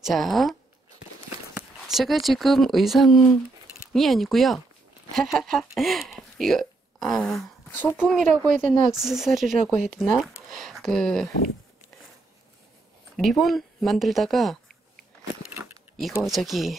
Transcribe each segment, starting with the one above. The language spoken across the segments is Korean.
자, 제가 지금 의상이 아니고요. 이거 아 소품이라고 해야 되나 액세서리라고 해야 되나 그 리본 만들다가 이거 저기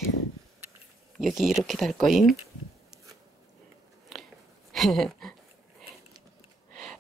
여기 이렇게 달 거임.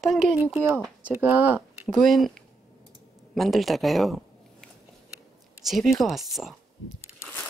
딴 게 아니고요. 제가 교엔 만들다가요. 제비가 왔어.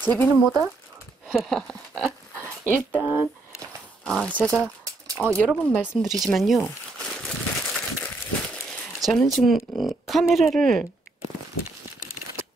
제비는 뭐다? 일단 아 제가 어, 여러 번 말씀드리지만요. 저는 지금 카메라를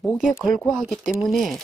목에 걸고 하기 때문에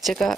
제가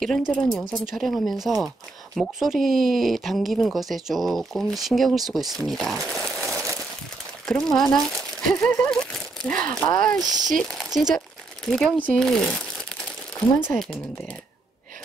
이런저런 영상 촬영하면서 목소리 당기는 것에 조금 신경을 쓰고 있습니다. 그럼 뭐하나? 아씨 진짜 배경이지 그만 사야 되는데.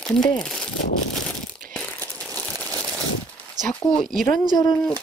근데 자꾸 이런저런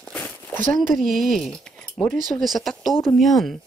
구상들이 머릿속에서 딱 떠오르면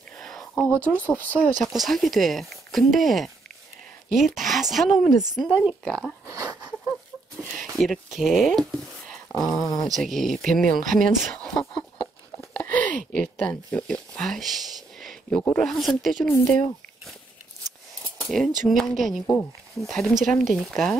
어, 어쩔 수 없어요. 자꾸 사게 돼. 근데 이게 다 사놓으면 쓴다니까. 이렇게 어 저기 변명하면서 일단 요, 요 아씨 요거를 항상 떼주는데요. 얘는 중요한 게 아니고 다림질하면 되니까.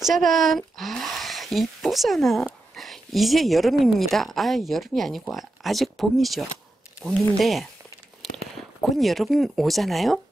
짜란! 아 이쁘잖아. 이제 여름입니다. 아 여름이 아니고 아직 봄이죠. 봄인데 곧 여름 오잖아요?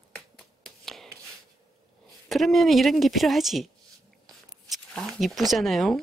그러면 이런 게 필요하지? 아 이쁘잖아요.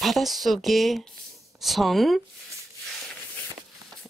바닷속의 성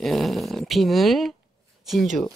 어, 비늘 진주.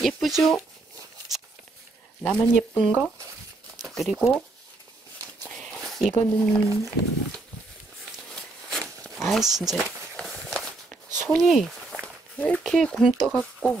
예쁘죠? 나만 예쁜 거? 그리고 이거는 아 진짜. 손이 왜 이렇게 굼떠갖고.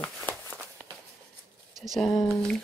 짜잔.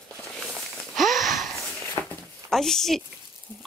아 아저씨!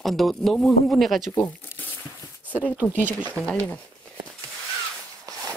어, 너, 너무 흥분해가지고 쓰레기통 뒤집어주고 난리 났어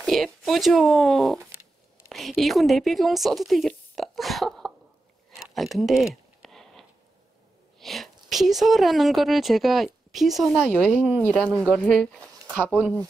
예쁘죠 이거 내 배경 써도 되겠다 아 근데 피서라는 거를 제가 피서나 여행이라는 거를 가본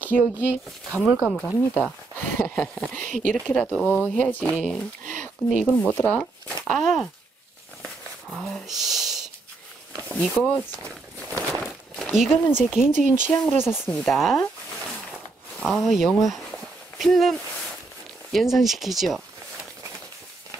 기억이 가물가물합니다. 이렇게라도 해야지. 근데 이건 뭐더라? 아, 아씨, 이거 이거는 제 개인적인 취향으로 샀습니다. 아, 영화 필름 연상시키죠.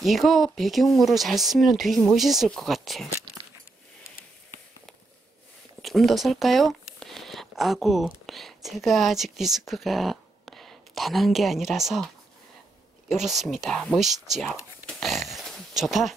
이거 배경으로 잘 쓰면 되게 멋있을 것 같아. 좀더 살까요? 아고, 제가 아직 디스크가 단한 게 아니라서 이렇습니다. 멋있지요? 좋다.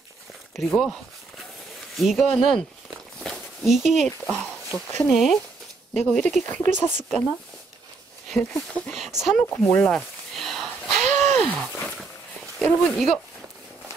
그리고 이거는 이게 아, 또 크네. 내가 왜 이렇게 큰 걸 샀을까나? 사놓고 몰라. 아, 여러분 이거.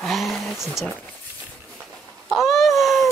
아 진짜. 아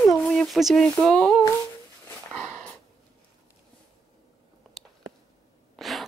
너무 예쁘죠 이거?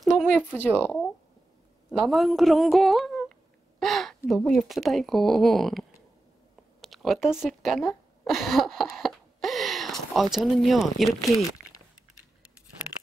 너무 예쁘죠? 나만 그런 거? 너무 예쁘다 이거. 어떻을까나 어 저는요 이렇게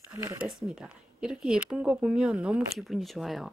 카메라 뺐습니다. 이렇게 예쁜 거 보면 너무 기분이 좋아요.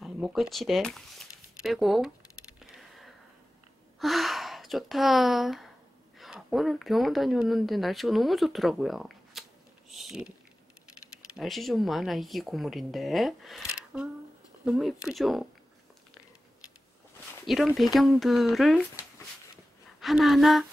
아, 목끝치대 빼고. 아 좋다. 오늘 병원 다녀왔는데 날씨가 너무 좋더라고요. 씨 날씨 좀 많아. 이기 고물인데. 아, 너무 예쁘죠? 이런 배경들을 하나하나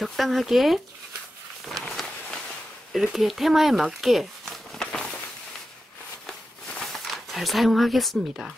적당하게 이렇게 테마에 맞게 잘 사용하겠습니다.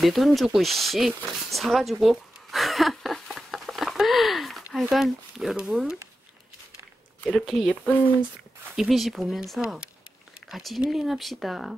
내 돈 주고 씨 사가지고 하여간 여러분 이렇게 예쁜 이미지 보면서 같이 힐링합시다.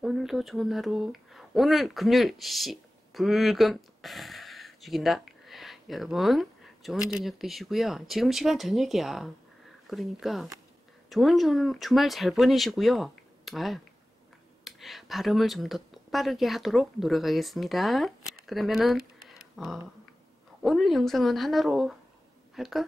오늘도 좋은 하루 오늘 금요일 씨 불금 죽인다. 여러분 좋은 저녁 되시고요. 지금 시간 저녁이야. 그러니까 좋은 주, 주말 잘 보내시고요. 아유, 발음을 좀 더 똑바르게 하도록 노력하겠습니다. 그러면은 어, 오늘 영상은 하나로 할까?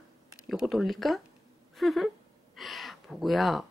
요거 돌릴까? 보고요.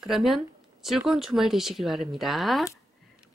그러면 즐거운 주말 되시길 바랍니다.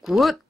Good!